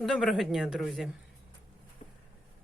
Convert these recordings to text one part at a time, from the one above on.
Доброго дня, друзі.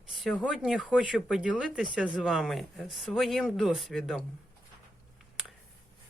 Сьогодні хочу поділитися з вами своїм досвідом.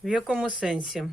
В якому сенсі?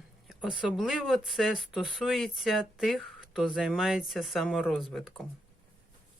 Особливо це стосується тих, хто займається саморозвитком.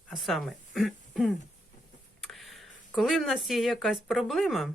А саме, коли в нас є якась проблема,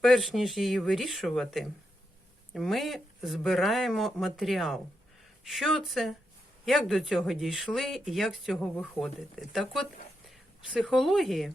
перш ніж її вирішувати, ми збираємо матеріал. Що це? Як до цього дійшли і як з цього виходити? Так от, в психології,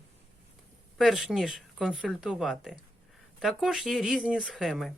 перш ніж консультувати, також є різні схеми,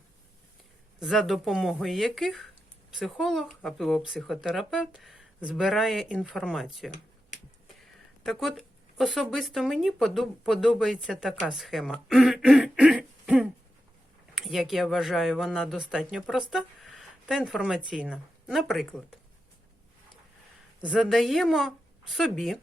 за допомогою яких психолог або психотерапевт збирає інформацію. Так от, особисто мені подобається така схема. Як я вважаю, вона достатньо проста та інформаційна. Наприклад, задаємо собі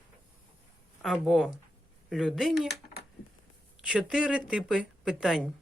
або людині чотири типи питань.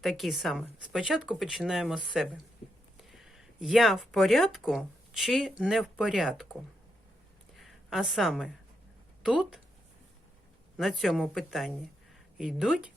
Такі саме. Спочатку починаємо з себе. Я в порядку чи не в порядку? А саме, тут, на цьому питанні, йдуть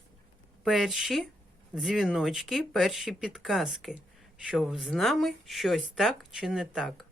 перші дзвіночки, перші підказки, що з нами щось так чи не так.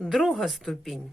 Друга ступінь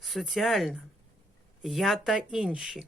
соціальна. Я та інші.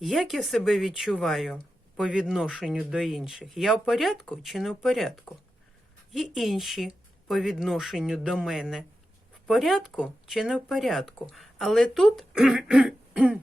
Як я себе відчуваю по відношенню до інших? Я в порядку чи не в порядку? І інші по відношенню до мене. В порядку чи не в порядку? Але тут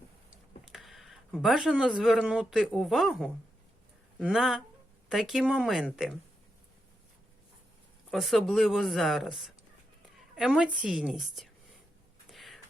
бажано звернути увагу на такі моменти, особливо зараз. Емоційність.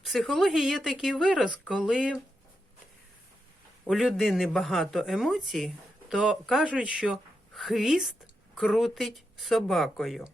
В психології є такий вираз, коли у людини багато емоцій, то кажуть, що хвіст крутить собакою.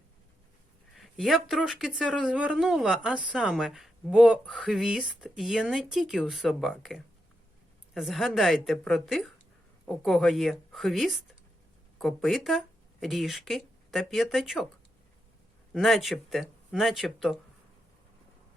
Я б трошки це розвернула, а саме, бо хвіст є не тільки у собаки. Згадайте про тих, у кого є хвіст, копита, ріжки та п'ятачок. Начебто, начебто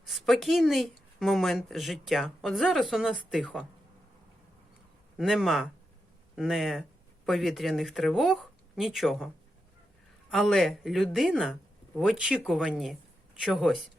спокійний момент життя. От зараз у нас тихо. Нема не повітряних тривог, нічого. Але людина в очікуванні чогось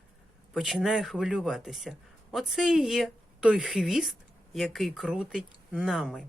починає хвилюватися. Оце і є той хвіст, який крутить нами.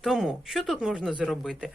Тому, що тут можна зробити?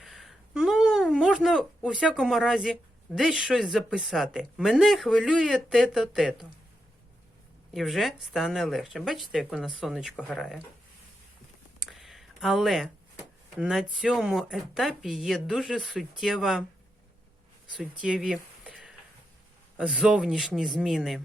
Ну, можна у всякому разі десь щось записати. Мене хвилює те-то, те-то. І вже стане легше. Бачите, як у нас сонечко грає? Але на цьому етапі є дуже суттєва, суттєві зовнішні зміни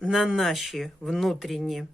на наші внутрішні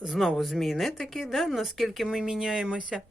знову зміни такі, да, наскільки ми міняємося,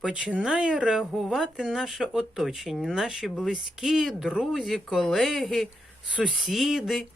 починає реагувати наше оточення, наші близькі, друзі, колеги, сусіди.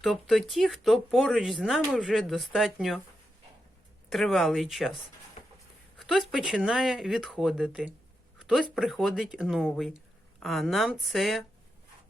Тобто ті, хто поруч з нами вже достатньо тривалий час. Хтось починає відходити, хтось приходить новий, а нам це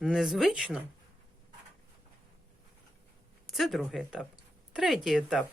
незвично. Це другий етап. Третій етап.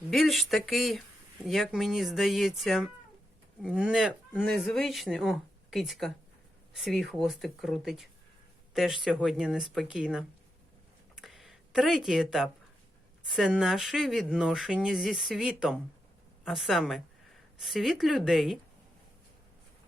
Більш такий, як мені здається, не, незвичний. О, кицька свій хвостик крутить. Теж сьогодні неспокійна. Третій етап це наше відношення зі світом. А саме, світ людей.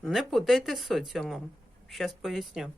Не путайте соціумом. Зараз поясню.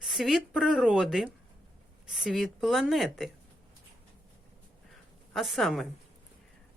Світ природи, світ планети. А саме,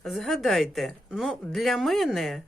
згадайте, ну, для мене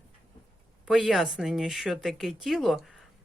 пояснення, що таке тіло,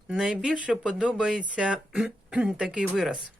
найбільше подобається такий вираз.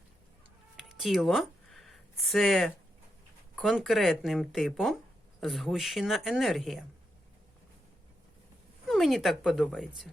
Тіло це конкретним типом згущена енергія. Ну, мені так подобається.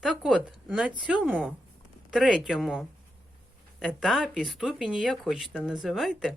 Так от, на цьому третьому етапі, ступені, як хочете, називайте,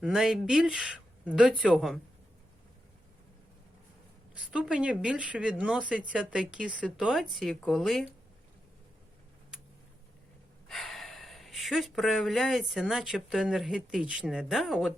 найбільш до цього ступеня більше відноситься такі ситуації, коли щось проявляється, начебто енергетичне. Да? От,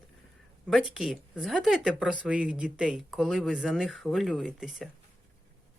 батьки, згадайте про своїх дітей, коли ви за них хвилюєтеся.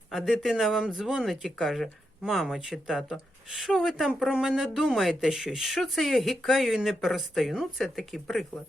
А дитина вам дзвонить і каже: мама чи тато, що ви там про мене думаєте щось? Що це я гікаю і не перестаю? Ну, це такий приклад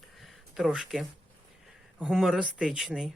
трошки гумористичний.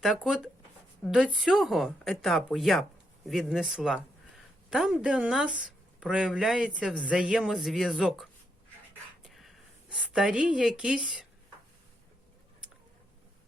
Так от до цього етапу я б віднесла там, де у нас проявляється взаємозв'язок. Старі якісь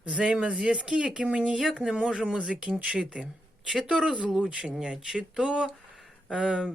взаємозв'язки, які ми ніяк не можемо закінчити. Чи то розлучення, чи то е,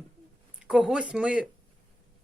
когось ми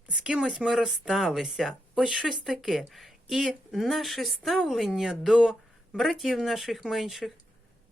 з кимось ми розсталися. Ось щось таке. І наше ставлення до братів наших менших,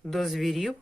до звірів,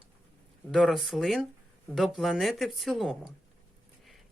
до рослин, до планети в цілому.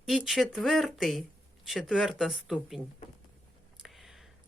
І четвертий, четверта ступінь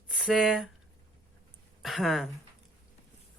це га,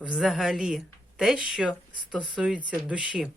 взагалі те, що стосується душі.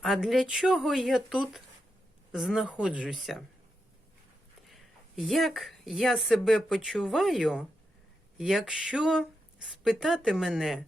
А для чого я тут знаходжуся? Як я себе почуваю, якщо спитати мене,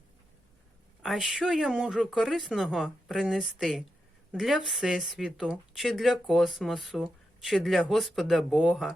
а що я можу корисного принести для Всесвіту, чи для космосу, чи для Господа Бога?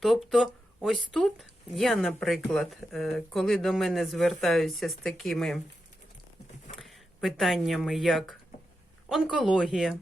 Тобто, ось тут я, наприклад, е, коли до мене звертаються з такими питаннями, як онкологія,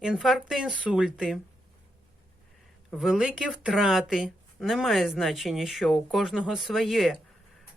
інфаркти, інсульти, великі втрати. Немає значення, що у кожного своє,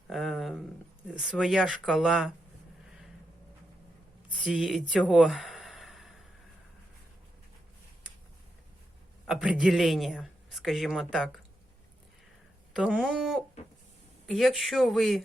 е, своя шкала ці, цього определення, скажімо так. Тому, якщо ви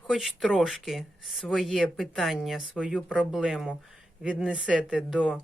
хоч трошки своє питання, свою проблему віднесете до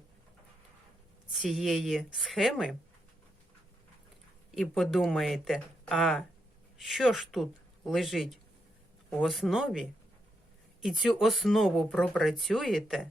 цієї схеми і подумаєте, а що ж тут лежить у основі, і цю основу пропрацюєте,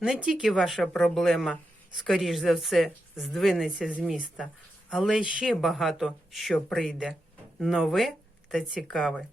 не тільки ваша проблема, скоріш за все, здвинеться з міста, але ще багато що прийде нове та цікаве.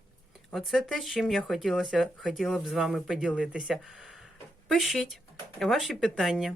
Оце те, з чим я хотілося, хотіла б з вами поділитися. Пишіть ваші питання,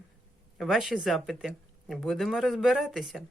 ваші запити. Будемо розбиратися.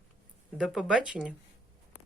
До побачення!